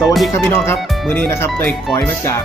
สวัสดีครับพี่น้องครับ มือนี้นะครับได้กอยมาจาก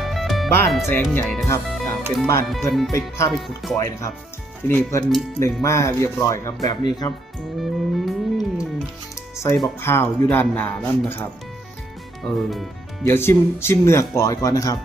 บ้านแสงใหญ่นะครับเป็นบ้านเพิ่อนไปพาไปขุดกอยนะครับ ที่นี่เพิ่อนหนึ่งมาเรียบร้อยครับ แบบนี้ครับอใส่บักข้าวอยู่ด้านหน้านั่นนะครับ เออเดี๋ยวชิมชิมเนื้อกอยก่อนนะครับ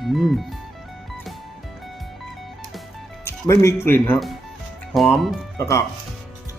อืมไม่มีกลิ่นครับ หอมแล้วก็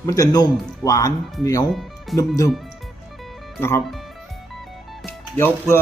มันจะนุ่มหวานเหนียว นุ่มๆนะครับ เดี๋ยวเพื่อ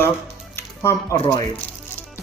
ความอร่อย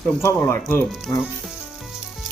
เพิ่มความอร่อยเพิ่มนะครับ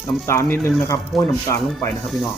น้ำตาลนิดนึงนะครับห้อยน้ำตาลลงไปนะครับพี่น้อง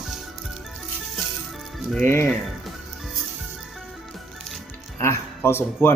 นี่อะพอสมควร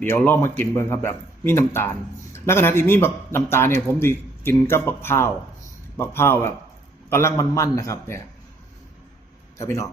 เดี๋ยวลองมากินเบิ่งครับแบบมีน้ำตาลในขณะที่มีแบบน้ำตาลเนี่ยผมดีกินกับบักพร้าวบักพร้าวแบบกำลังมันๆนะครับ เนี่ยครับพี่น้อง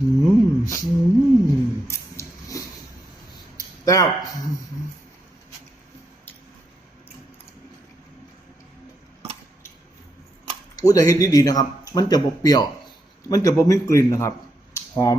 อืมอืมแต่บอู้จะเห็นดีๆนะครับ มันจะบ่เปรี้ยว มันจะบ่มีกลิ่นนะครับ หอม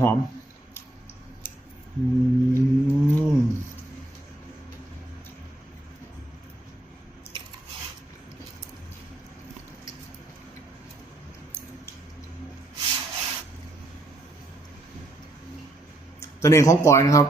หอม อืม เสน่ห์ของกอยนะครับ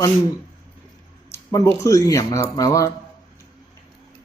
มันมันบกคืออีกอย่างนะครับ หมายว่า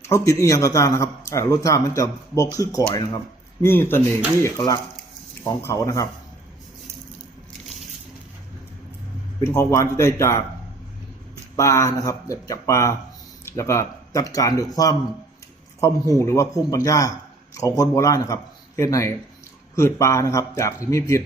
เขากินอีกอย่างก็ตามนะครับรสชาติมันจะบกคือกอยนะครับ นี่เสน่ห์นี่เอกลักษณ์ของเขานะครับ เป็นของหวานที่ได้จากปลานะครับเด็ดจากปลาแล้วก็จัดการด้วยความความหูหรือว่าภูมิปัญญาของคนโบราณนะครับเช่นไหนพืชปลานะครับ จากที่มีพิษ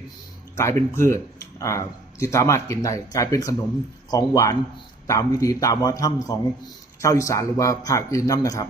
กลายเป็นพืชอ่า ที่สามารถกินได้กลายเป็นขนมของหวานตามวิธีตามวัฒนธรรมของชาวอีสานหรือว่าภาคอื่นนั่นนะครับ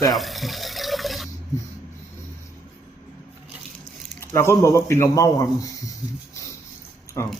แบบหลาคนบอกว่ากินเราเมาครับ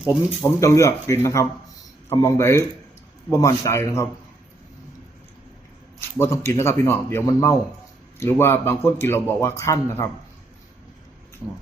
ผมผมจะเลือกกินนะครับกำลังได้ว่มั่นใจนะครับ ว่าต้องกินนะครับพี่น้องเดี๋ยวมันเมา หรือว่าบางคนกินเราบอกว่าขั้นนะครับอ่า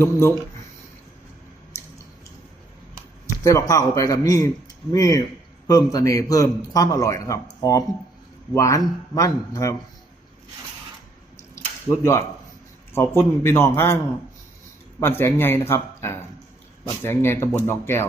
นุ่มๆเส้นบักผ้าวเข้าไปกับมีมีเพิ่มเสน่ห์เพิ่มความอร่อยนะครับ หอม หวานมั่นนะครับรสยอด ขอบคุณพี่น้องข้างบ้านแสงไงนะครับ อ่าบ้านแสงไงตำบลหนองแก้ว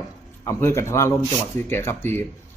อำเภอกันทราล่มจังหวัดศรีสะเกษครับที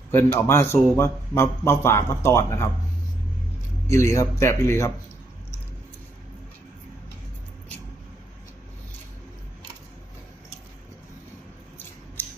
เพิ่นเอามาซูมามามาฝากมาตอนนะครับอิลีครับแสบอิลีครับ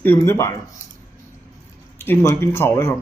อิ่มได้ป่ะอิ่มเหมือนกินเขาเลยครับ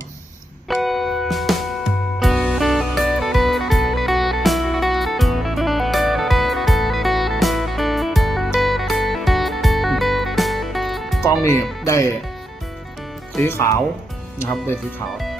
กล้องนี่ได้สีขาว นะค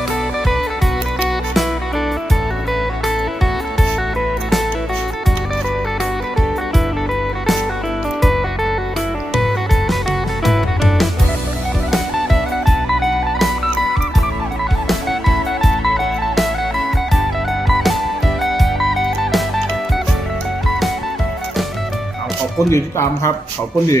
ขอบคุณที่ติดตามครับ ขอบคุณที่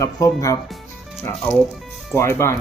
รับชมครับ เอากวายบ้าน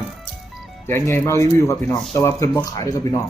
แจงไงมารีวิวครับพี่น้อง แต่ว่าเพิ่นบ่ขายด้วยครับพี่น้อง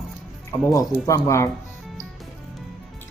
เอามาบอกสู่ฟังว่า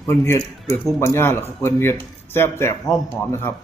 เพิ่นเฮ็ดด้วยภูมิปัญญาหรอครับเพิ่นเฮ็ดแซ่บแสบหอมหอมนะครับ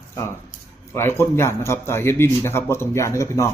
หลายคนย่านนะครับ แต่เฮ็ดดีๆนะครับบ่ต้องย่านนะครับพี่น้อง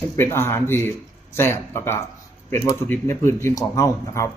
มันเป็นอาหารที่แซ่บแล้วก็เป็นวัตถุดิบในพื้นที่ของเฮานะครับ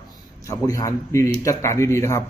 ถ้าบริหารดีๆจัดการดีๆนะครับ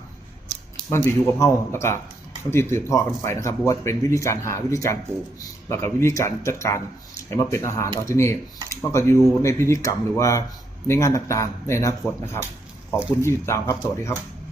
มันจะอยู่กับเฮาแล้วก็ มันติดตืบทอดกันไปนะครับไม่ว่าจะเป็นวิธีการหาวิธีการปลูกแล้วก็วิธีการจัดการให้มาเป็นอาหารเราที่นี่มันก็อยู่ในพิธีกรรมหรือว่าในงานต่างๆ ในอนาคตนะครับ ขอบคุณที่ติดตามครับ สวัสดีครับ